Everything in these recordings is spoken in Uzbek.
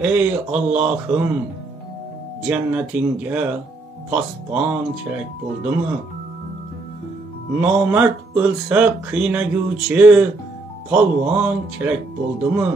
ey Allohim jannatingga posbon kerak bo'ldimi? Nomard o'lsa qiynaguvchi polvon kerak bo'ldimi?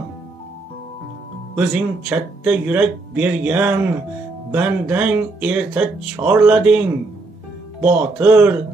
O'zing katta yurak bergan bandang erta chorlading. Botir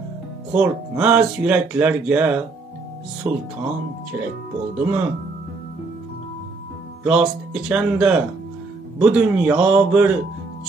qo'rqmas yuraklarga sulton kerak bo'ldimi? Rost ekanda bu dunyo bir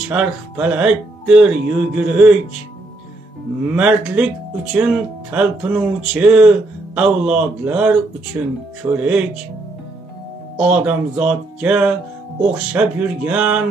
charxpalakdir yugurik mardlik uchun talpinuvchi avlodlar uchun ko'rik. Odamzodga o'xshab yurgan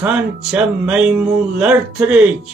qancha maymunlar tirik.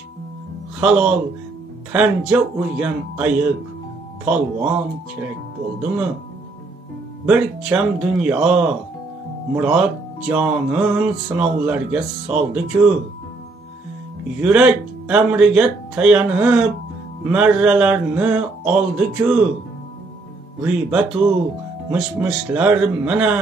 Halol panja urgan ayiq polvon kerak bo'ldimi? Bir kam dunyo murod jonin sinovlarga soldi-ku. Yurak amriga tayanib marralarni oldi-ku. G'iybatu mishmishlar mana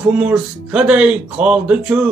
qumursqaday qoldi-ku.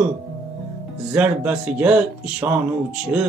Zarbasiga ishonuvchi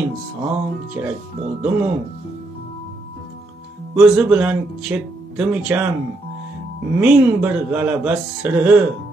inson kerak bo'ldimi o'zi bilan ketdimikan ming bir g'alaba siri.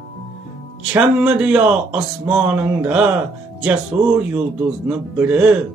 Kammidi yo osmoningda jasur yulduzni biri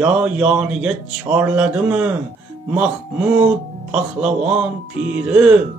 yo yoniga chorladimi mahmud pahlavon piri?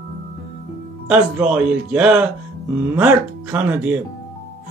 Azroilga mard qani deb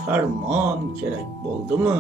farmon kerak bo'ldimi?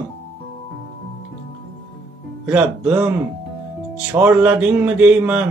Rabbim chorladingmi deyman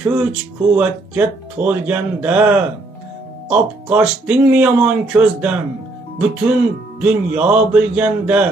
kuch quvvatga to'lganda ob qochdingmi yomon ko'zdan? Butun dunyo bilganda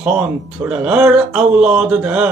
xon to'ralar avlodida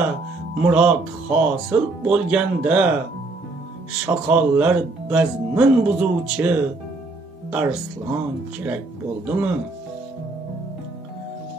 murod hosil bo'lganda shoqollar bazmin buzuvchi arslon kerak bo'ldimi?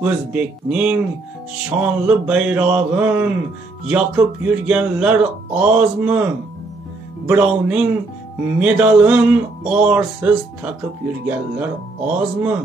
O'zbekning shonli bayrog'in yoqib yurganlar ozmi? Birovning medalin orsiz taqib yurganlar ozmi?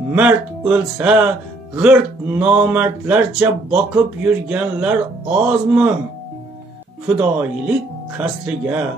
Mard o'lsa g'irt nomardlarcha boqib yurganlar ozmi? Fidoyilik kasriga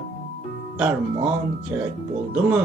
armon kerak bo'ldimi?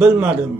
Bilmadim.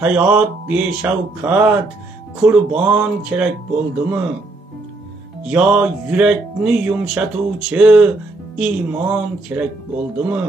Hayot beshavqat qurbon kerak bo'ldimi? Yo yurakni yumshatuvchi iymon kerak bo'ldimi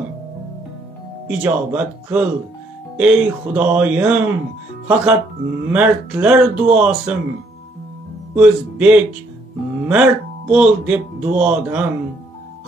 ijobat qil ey xudoyim faqat mardlar duosim. O'zbek mard bo'l deb duodan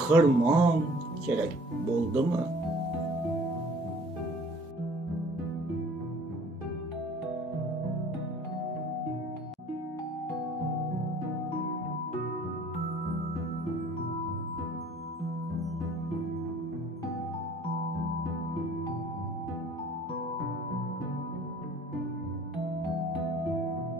xirmon kerak bo'ldimi